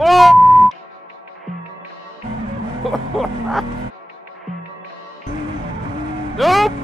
Oh! nope!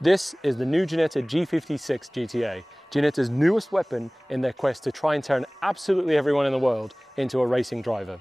This is the new Ginetta G56 GTA, Ginetta's newest weapon in their quest to try and turn absolutely everyone in the world into a racing driver.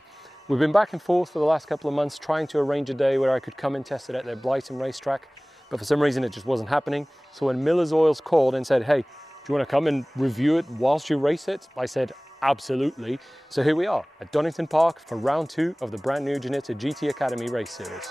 We've been back and forth for the last couple of months trying to arrange a day where I could come and test it at their Blyton racetrack, but for some reason it just wasn't happening. So when Miller's Oils called and said, hey, do you want to come and review it whilst you race it? I said, absolutely. So here we are at Donington Park for round two of the brand new Ginetta GT Academy race series.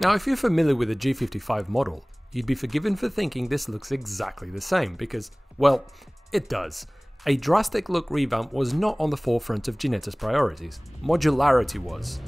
Now, if you're familiar with the G55 model, you'd be forgiven for thinking this looks exactly the same because, well, it does. A drastic look revamp was not on the forefront of Ginetta's priorities, modularity was.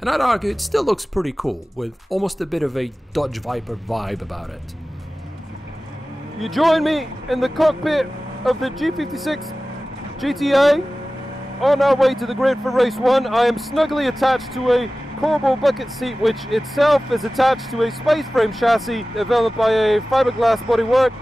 And I'd argue it still looks pretty cool, with almost a bit of a Dodge Viper vibe about it. You join me in the cockpit of the G56 GTA on our way to the grid for race one. I am snugly attached to a Corbeau bucket seat which itself is attached to a space frame chassis developed by a fiberglass bodywork.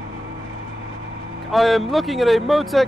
I am looking at a Motec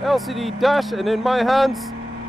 LCD dash and in my hands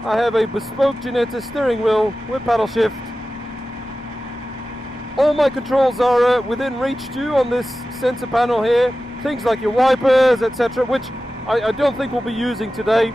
I have a bespoke Ginetta steering wheel with paddle shift. All my controls are uh, within reach too on this sensor panel here. Things like your wipers, etc., which I, I don't think we'll be using today.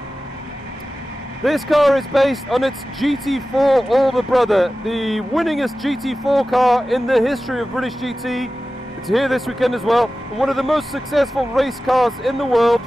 This car is based on its GT4 older brother, the winningest GT4 car in the history of British GT. It's here this weekend as well, one of the most successful race cars in the world.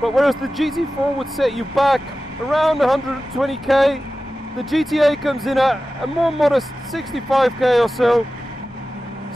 But whereas the GT4 would set you back around 120k, the GTA comes in at a more modest 65k or so.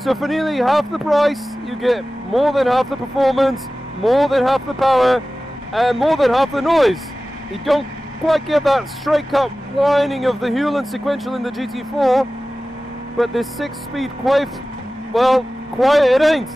So for nearly half the price, you get more than half the performance, more than half the power, and more than half the noise. You don't quite get that straight cut whining of the Hewland sequential in the GT4, but this six-speed Quaife, well, quiet it ain't.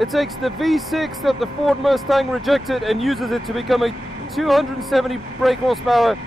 It takes the V6 that the Ford Mustang rejected and uses it to become a 270 brake horsepower,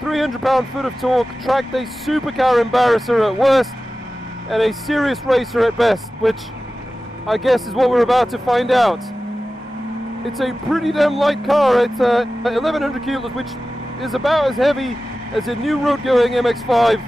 300 pound foot of torque, tracked a supercar embarrasser at worst, and a serious racer at best, which I guess is what we're about to find out. It's a pretty damn light car. at uh, 1100 kilos, which is about as heavy as a new road-going MX-5.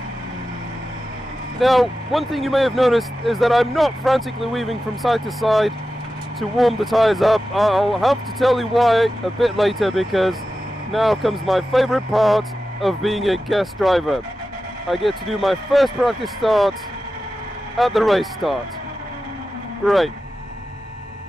Now, one thing you may have noticed is that I'm not frantically weaving from side to side to warm the tyres up. I'll have to tell you why a bit later because now comes my favourite part of being a guest driver. I get to do my first practice start at the race start. Great.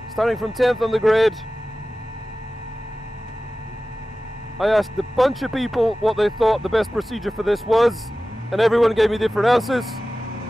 Starting from 10th on the grid, I asked a bunch of people what they thought the best procedure for this was, and everyone gave me different answers.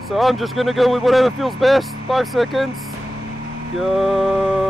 So I'm just gonna go with whatever feels best. Five seconds. Go.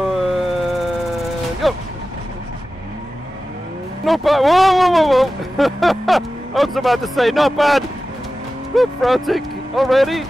Not bad. Whoa, whoa, whoa, whoa. I was about to say, not bad. Bit frantic already.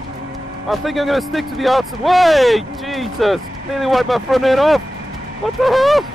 I think I'm gonna stick to the outside. Way, Jesus. Nearly wiped my front end off. What the hell?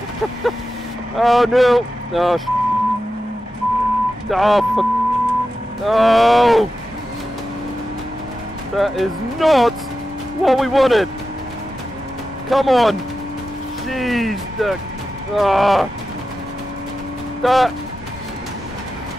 oh no. Oh, sh Oh, No! That is not what we wanted. Come on. Jeez. The, ah. That.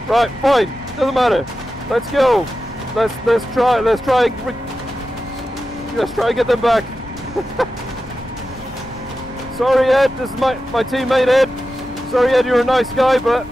Right, fine. Doesn't matter. Let's go. Let's let's try. Let's try. Let's try and get them back. Sorry, Ed. This is my my teammate Ed. Sorry, Ed. You're a nice guy, but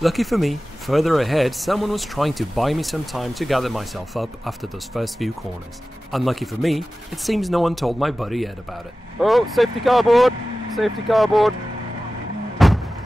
Lucky for me, further ahead someone was trying to buy me some time to gather myself up after those first few corners. Unlucky for me, it seems no one told my buddy Ed about it. Oh, safety car board! Safety car board!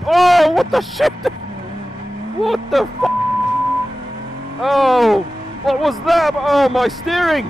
Oh, what the shit? What the f? Oh, what was that? Oh, my steering!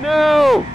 No!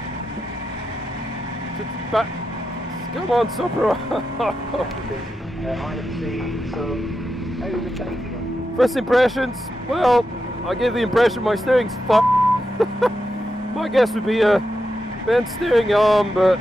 Back. Come on, Supra! First impressions, well, I give the impression my steering's fucked. my guess would be a bent steering arm, but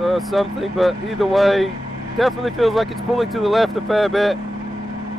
uh, something, but either way, definitely feels like it's pulling to the left a fair bit.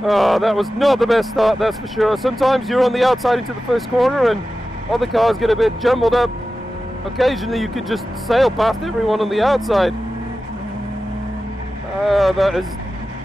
Oh, that was not the best start, that's for sure. Sometimes you're on the outside into the first corner and other cars get a bit jumbled up. Occasionally you can just sail past everyone on the outside. Uh, that is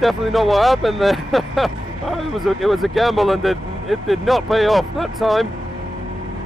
definitely not what happened there. Uh, it was a, it was a gamble and it, it did not pay off that time.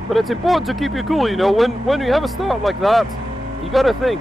But it's important to keep you cool, you know. When when you have a start like that, you got to think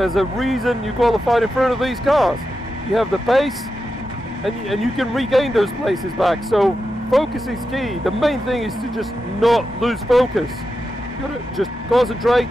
there's a reason you qualified in front of these cars. You have the pace, and you, and you can regain those places back. So focus is key. The main thing is to just not lose focus. You gotta just concentrate.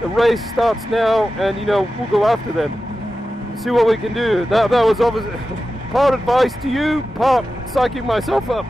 The race starts now, and you know we'll go after them. See what we can do. That that was obviously. part advice to you, part psyching myself up.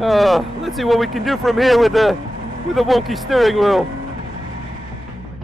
Uh, let's see what we can do from here with the with the wonky steering wheel.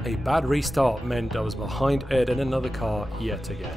A bad restart meant I was behind Ed in another car yet again.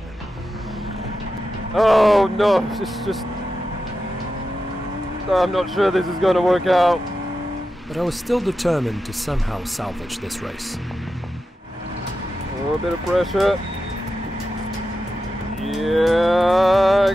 Oh no, it's just I'm not sure this is going to work out. But I was still determined to somehow salvage this race. A little bit of pressure. Yeah.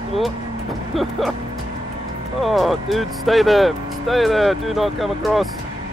oh, dude, stay there. Stay there. Do not come across.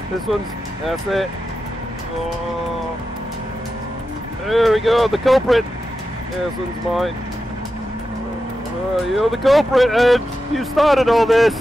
This one's. That's it. Oh. There we go. The culprit. This one's mine. Oh, you're the culprit, Ed. You started all this.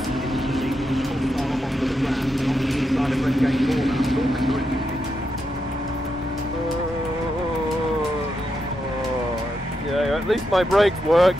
Yeah, at least my brakes work.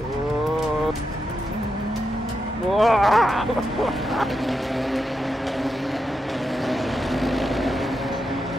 Uh,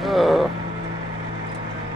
uh,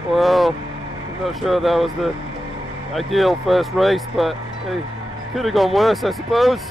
well, I'm not sure that was the ideal first race, but hey, could have gone worse, I suppose.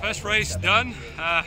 First race done. Uh,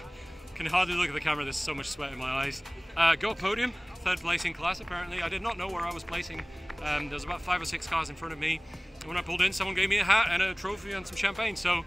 can hardly look at the camera, there's so much sweat in my eyes. Uh, got podium, third place in class apparently. I did not know where I was placing. Um, there was about five or six cars in front of me. When I pulled in, someone gave me a hat and a trophy and some champagne. So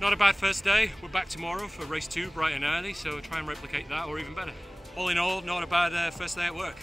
not a bad first day. We're back tomorrow for race two, bright and early. So try and replicate that or even better. All in all, not a bad uh, first day at work.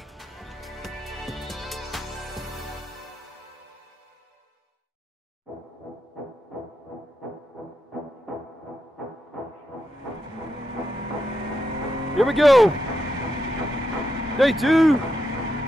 Here we go. Day two,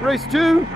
race two.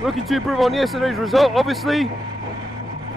Looking to improve on yesterday's result, obviously.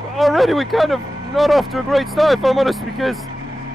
But Already we're kind of not off to a great start, if I'm honest, because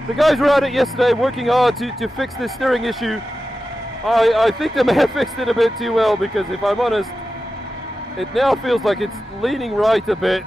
the guys were at it yesterday working hard to, to fix this steering issue. I, I think may have fixed it a bit too well, because if I'm honest, it now feels like it's leaning right a bit.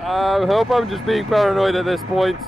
Uh, I hope I'm just being paranoid at this point.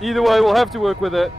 Either way, we'll have to work with it.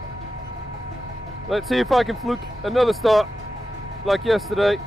Let's see if I can fluke another start like yesterday.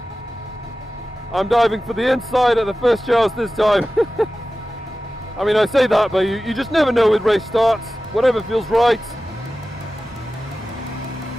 I'm diving for the inside at the first chance this time. I mean, I say that, but you, you just never know with race starts. Whatever feels right.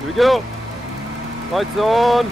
Here we go. Lights on.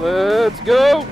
Let's go.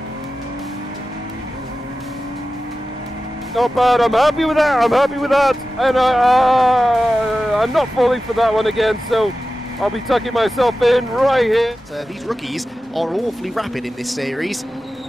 Not bad. I'm happy with that. I'm happy with that. And I, uh, I'm not falling for that one again. So I'll be tucking myself in right here. These rookies are awfully rapid in this series,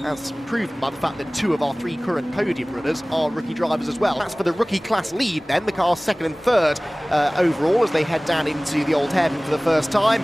as proven by the fact that two of our three current podium runners are rookie drivers as well. That's for the rookie class lead then, the car's second and third uh, overall as they head down into the old hairpin for the first time.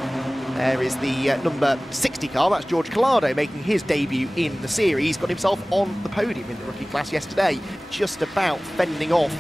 There is the uh, number 60 car, that's George Collado making his debut in the series. Got himself on the podium in the rookie class yesterday, just about fending off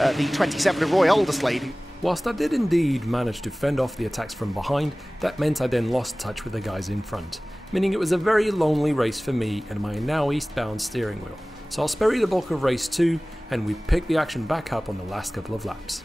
uh, the 27 of Roy Alderslade. Whilst I did indeed manage to fend off the attacks from behind, that meant I then lost touch with the guys in front, meaning it was a very lonely race for me and my now eastbound steering wheel. So I'll spare you the bulk of race 2 and we pick the action back up on the last couple of laps.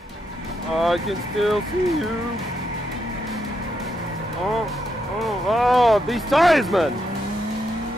I can still see you. Oh, oh, ah, oh, these tires, man.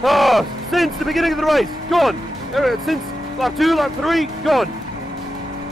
Oh, ah, since the beginning of the race, gone. Er, since lap two, lap three, gone.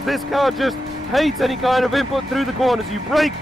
This car just hates any kind of input through the corners. You brake,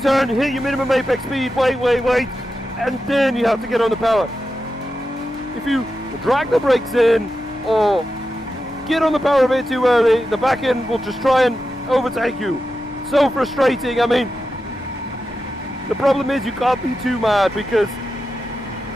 turn, hit your minimum apex speed, wait, wait, wait, and then you have to get on the power. If you drag the brakes in or get on the power a bit too early, the back end will just try and overtake you. So frustrating. I mean, the problem is you can't be too mad because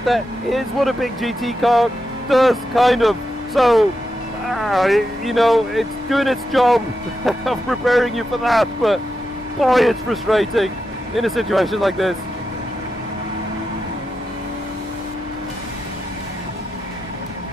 that is what a big GT car does, kind of. So uh, you know, it's doing its job of preparing you for that, but boy, it's frustrating in a situation like this.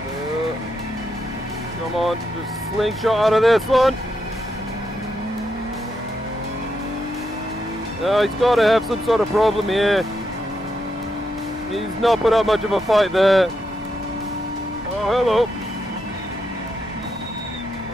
Uh, come on, just slingshot out of this one. Uh, he's got to have some sort of problem here. He's not put up much of a fight there. Oh, hello.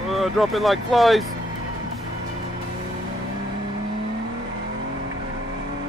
Uh, dropping like flies.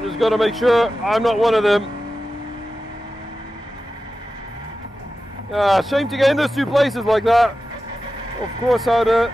Just got to make sure I'm not one of them. Ah, shame to get in those two places like that. Of course, I'd uh,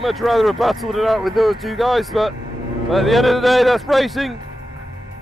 much rather have battled it out with those two guys, but at the end of the day, that's racing.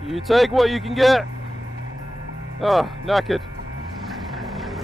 You take what you can get. Ah, knackered.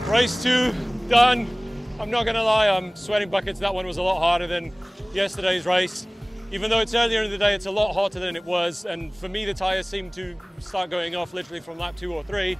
Race two, done. I'm not gonna lie, I'm sweating buckets. That one was a lot harder than yesterday's race. Even though it's earlier in the day, it's a lot hotter than it was. And for me, the tires seem to start going off literally from lap two or three.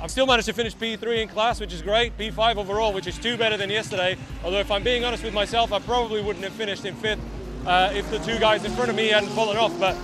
I've still managed to finish P3 in class, which is great. P5 overall, which is two better than yesterday. Although if I'm being honest with myself, I probably wouldn't have finished in fifth uh, if the two guys in front of me hadn't fallen off. But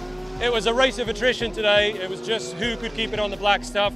it was a race of attrition today. It was just who could keep it on the black stuff.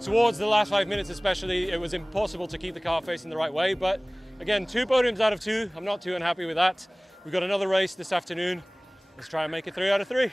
Towards the last five minutes especially, it was impossible to keep the car facing the right way. But again, two podiums out of two. I'm not too unhappy with that. We've got another race this afternoon. Let's try and make it three out of three.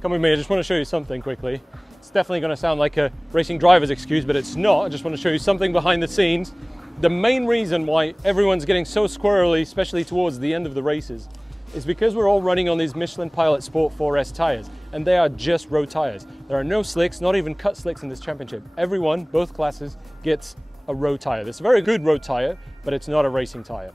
Come with me, I just want to show you something quickly. It's definitely going to sound like a racing driver's excuse, but it's not. I just want to show you something behind the scenes. The main reason why everyone's getting so squirrely, especially towards the end of the races, is because we're all running on these Michelin Pilot Sport 4S tires, and they are just road tires. There are no slicks, not even cut slicks in this championship. Everyone, both classes, gets a road tire. It's a very good road tire, but it's not a racing tire.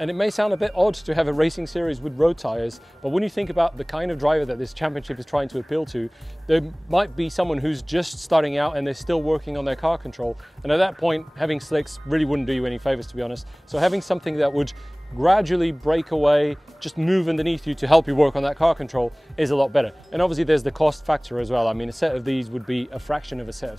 And it may sound a bit odd to have a racing series with road tyres, but when you think about the kind of driver that this championship is trying to appeal to, there might be someone who's just starting out and they're still working on their car control. And at that point, having slicks really wouldn't do you any favors, to be honest. So having something that would gradually break away, just move underneath you to help you work on that car control is a lot better. And obviously there's the cost factor as well. I mean, a set of these would be a fraction of a set of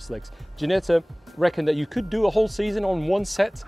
slicks. Ginetta reckoned that you could do a whole season on one set.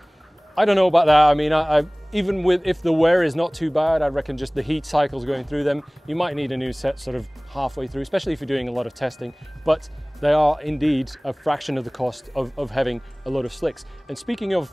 I don't know about that. I mean, I, I even with if the wear is not too bad, I reckon just the heat cycles going through them, you might need a new set sort of halfway through, especially if you're doing a lot of testing. But they are indeed a fraction of the cost of, of having a lot of slicks. And speaking of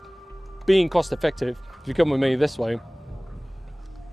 being cost effective, if you come with me this way,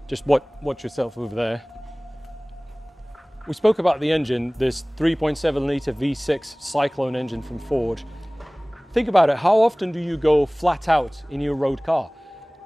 just watch, watch yourself over there. We spoke about the engine, this 3.7 litre V6 Cyclone engine from Ford. Think about it, how often do you go flat out in your road car?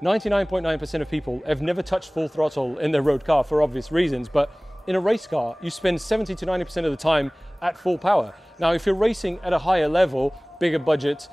99.9% of people have never touched full throttle in their road car for obvious reasons, but in a race car, you spend 70 to 90% of the time at full power. Now, if you're racing at a higher level, bigger budget,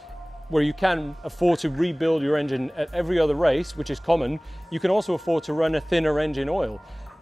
where you can afford to rebuild your engine at every other race, which is common, you can also afford to run a thinner engine oil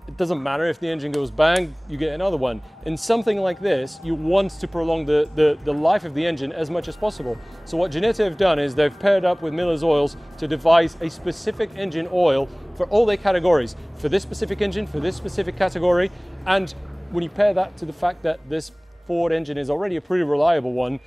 it doesn't matter if the engine goes bang, you get another one. In something like this, you want to prolong the, the, the life of the engine as much as possible. So what Ginetta have done is they've paired up with Miller's Oils to devise a specific engine oil for all their categories, for this specific engine, for this specific category. And when you pair that to the fact that this Ford engine is already a pretty reliable one,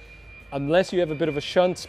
unless you have a bit of a shunt,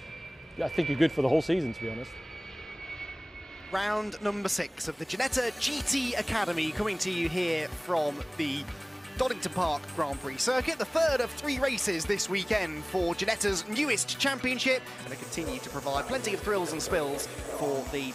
I think you're good for the whole season, to be honest round number six of the Ginetta GT Academy coming to you here from the Donington Park Grand Prix circuit, the third of three races this weekend for Ginetta's newest championship, and they continue to provide plenty of thrills and spills for the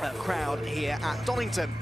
uh, crowd here at Donington.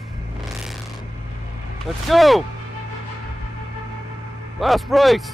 Let's go! Last race.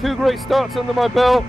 Two great starts under my belt.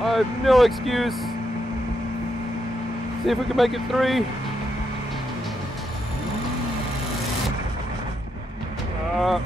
I have no excuse See if we can make it three. Uh,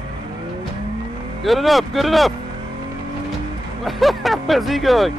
good enough, good enough. Where's he going?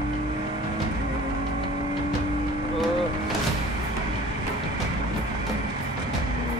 Uh,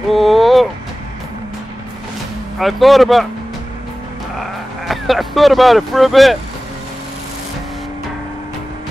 oh, I thought about, I thought about it for a bit.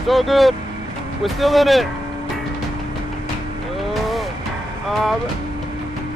So good. We're still in it.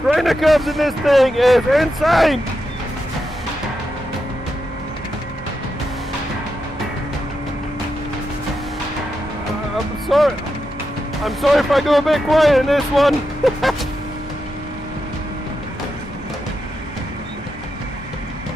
Trainer curves in this thing is insane! Uh, I'm sorry. I'm sorry if I go a bit quiet in this one.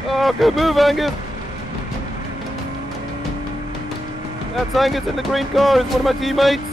oh, good move, Angus. That's Angus in the green car. Is one of my teammates.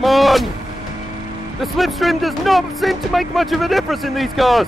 Come on! The slipstream does not seem to make much of a difference in these cars.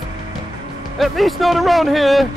At least not around here.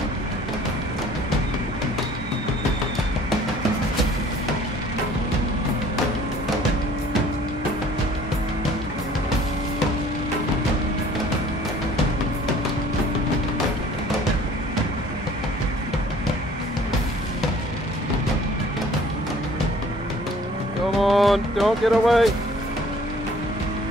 Come on, don't get away.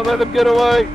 Don't let them get away.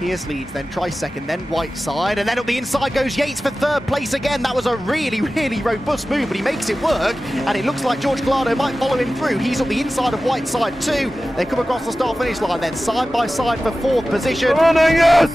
Pierce leads, then tries second, then Whiteside, and then up the inside goes Yates for third place again. That was a really, really robust move, but he makes it work, and it looks like George Collado might follow him through. He's up the inside of Whiteside too. They come across the start-finish line, then side by side for fourth position. Come on, Angus!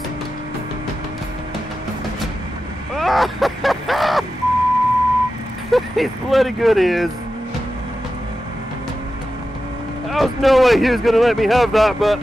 He's bloody good, he is. There was no way he was going to let me have that, but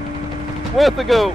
worth a go.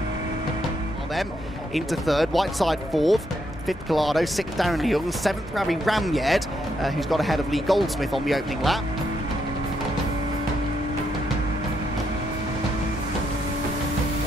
On them into third, Whiteside fourth, fifth Collado, sixth Darren Leung, seventh Ravi Ramyead, uh, who's got ahead of Lee Goldsmith on the opening lap.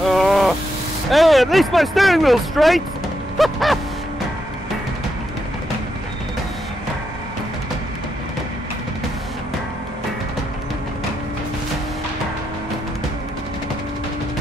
Oh, hey, at least my steering wheel's straight.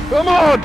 Come on!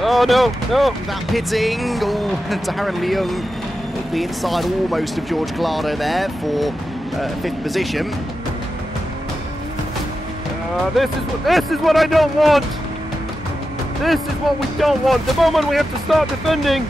Oh no, no! That pitting, oh, Darren Leung up the inside almost of George Collado there for uh, fifth position. Uh, this is what this is what I don't want. This is what we don't want. The moment we have to start defending.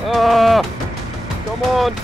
Ah, come on.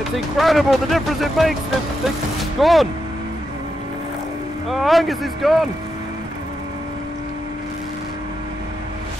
It's incredible the difference it makes. They, they've gone. Oh, Angus is gone.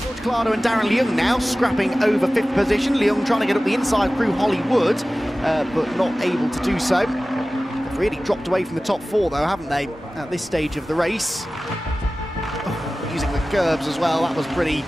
George Collado and Darren Leung now scrapping over fifth position. Leung trying to get up the inside through Hollywood, uh, but not able to do so. They've really dropped away from the top four, though, haven't they, at this stage of the race? Oh, using the curbs as well, that was pretty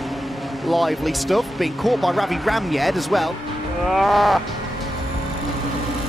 lively stuff. Being caught by Ravi Ramyead as well. Ah,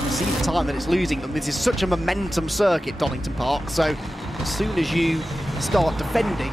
See the time that it's losing them. This is such a momentum circuit, Donington Park, so as soon as you start defending,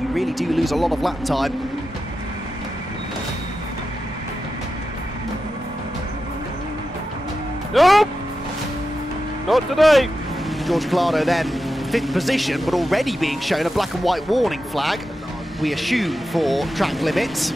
you really do lose a lot of lap time. nope. Not today. George Collado then fifth position, but already being shown a black and white warning flag, we assume for track limits.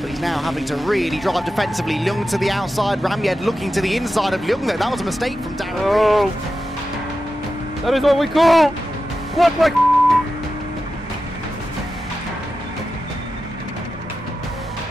But he's now having to really drive defensively. Leung to the outside, Ramyead looking to the inside of Leung. That was a mistake from Darren. Oh, that is what we call look like.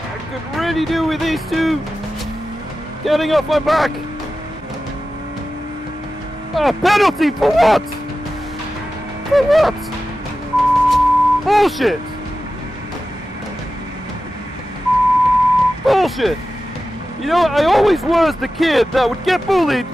I could really do with these two getting off my back. A penalty for what? For what? Bullshit. Bullshit. You know, I always was the kid that would get bullied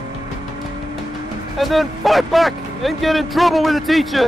and then fight back and get in trouble with the teacher.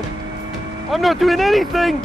I'm not doing anything.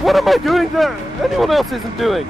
What am I doing that anyone else isn't doing?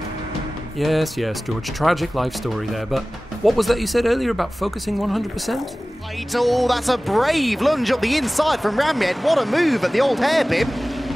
Yes, yes, George, tragic life story there, but what was that you said earlier about focusing 100%? Right, oh, that's a brave lunge up the inside from Ramyead. What a move at the old hairpin.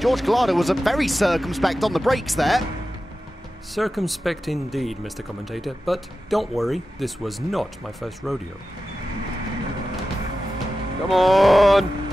George Collado was a very circumspect on the brakes there. Circumspect indeed, Mr. Commentator, but don't worry, this was not my first rodeo. Come on.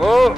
Oh.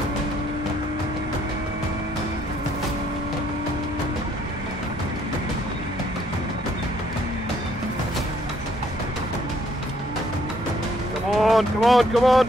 Come on, come on, come on.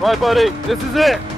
Right, buddy, this is it.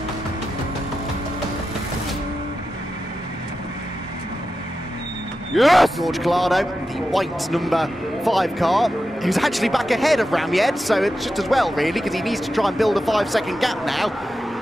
Yes! George Collado, the white number five car, who's actually back ahead of Ramyead, so it's just as well, really, because he needs to try and build a five second gap now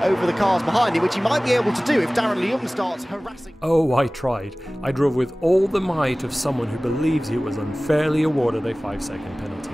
over the cars behind him, which he might be able to do if Darren Leung starts harassing. Oh, I tried. I drove with all the might of someone who believes he was unfairly awarded a 5 second penalty.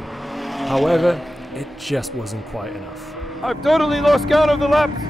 However, it just wasn't quite enough. I've totally lost count of the laps.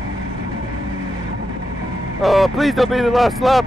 Oh, please don't be the last lap.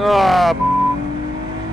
Ah,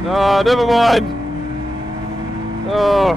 ah, never mind. Oh.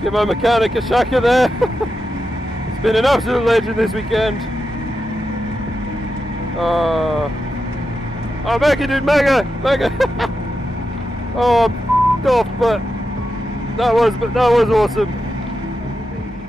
Give my mechanic a shaka there. it's been an absolute legend this weekend. Uh, oh, Mega dude, Mega, Mega. oh, I'm off, but that was, but that was awesome.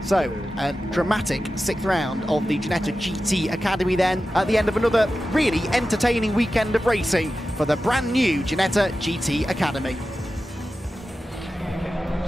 So, a dramatic sixth round of the Ginetta GT Academy then, at the end of another really entertaining weekend of racing for the brand new Ginetta GT Academy.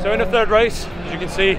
So in the third race, as you can see,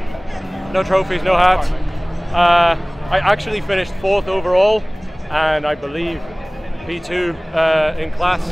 no trophies, no hats. Uh, I actually finished fourth overall, and I believe P2 uh, in class.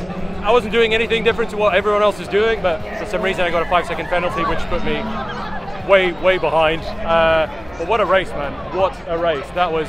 I wasn't doing anything different to what everyone else is doing, but for some reason I got a five second penalty, which put me way, way behind. Uh, but what a race, man. What a race. That was,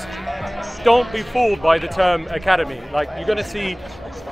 don't be fooled by the term academy. Like, you're going to see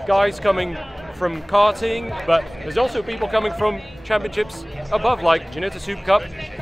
guys coming from karting, but there's also people coming from championships above, like Ginetta Super Cup,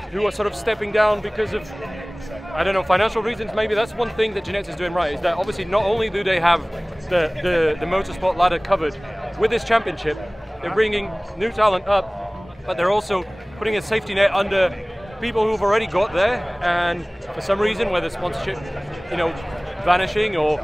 who are sort of stepping down because of, I don't know, financial reasons. Maybe that's one thing that Ginetta is doing right, is that obviously not only do they have the, the, the motorsport ladder covered with this championship, they're bringing new talent up, but they're also putting a safety net under people who've already got there, and for some reason, whether sponsorship, you know, vanishing or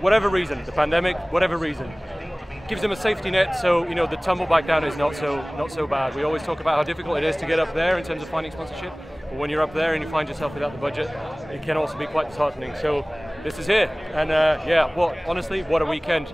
whatever reason, the pandemic, whatever reason, gives them a safety net so you know the tumble back down is not so not so bad. We always talk about how difficult it is to get up there in terms of finding sponsorship, but when you're up there and you find yourself without the budget, it can also be quite disheartening. So this is here, and uh, yeah, well, honestly, what a weekend.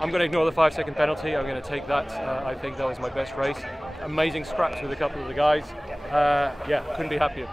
I'm going to ignore the five second penalty. I'm going to take that. Uh, I think that was my best race. Amazing scraps with a couple of the guys. Uh, yeah, couldn't be happier.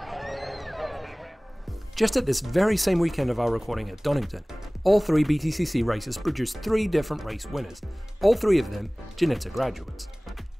Just at this very same weekend of our recording at Donington, all three BTCC races produced three different race winners, all three of them Ginetta graduates.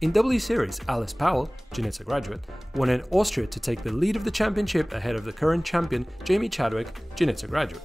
In W Series, Alice Powell, Ginetta graduate, won in Austria to take the lead of the championship ahead of the current champion Jamie Chadwick, Ginetta graduate.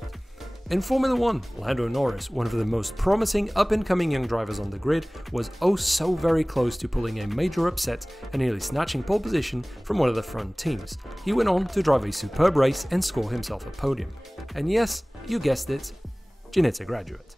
In Formula 1, Lando Norris, one of the most promising up and coming young drivers on the grid, was oh so very close to pulling a major upset and nearly snatching pole position from one of the front teams. He went on to drive a superb race and score himself a podium. And yes, you guessed it, Ginetta graduate.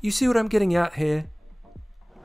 You see what I'm getting at here?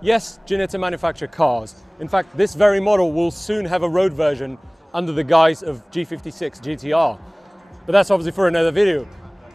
Yes, Ginetta manufacture cars. In fact, this very model will soon have a road version under the guise of G56 GTR. But that's obviously for another video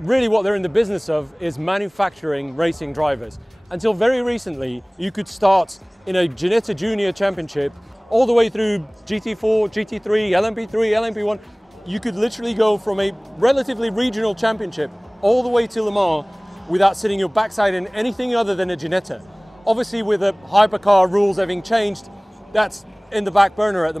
really what they're in the business of is manufacturing racing drivers. Until very recently, you could start in a Ginetta Junior Championship all the way through GT4, GT3, LMP3, LMP1. You could literally go from a relatively regional championship all the way to Le Mans without sitting your backside in anything other than a Ginetta. Obviously, with the hypercar rules having changed, that's in the back burner at the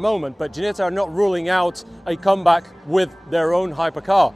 moment, but Ginetta are not ruling out a comeback with their own hypercar.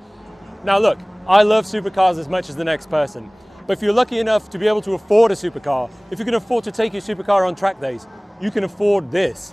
Now look, I love supercars as much as the next person. But if you're lucky enough to be able to afford a supercar, if you can afford to take your supercar on track days, you can afford this.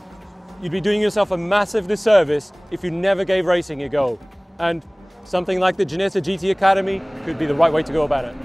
You'd be doing yourself a massive disservice if you never gave racing a go. And something like the Ginetta GT Academy could be the right way to go about it.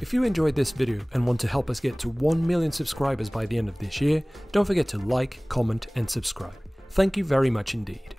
If you enjoyed this video and want to help us get to 1 million subscribers by the end of this year, don't forget to like, comment and subscribe. Thank you very much indeed.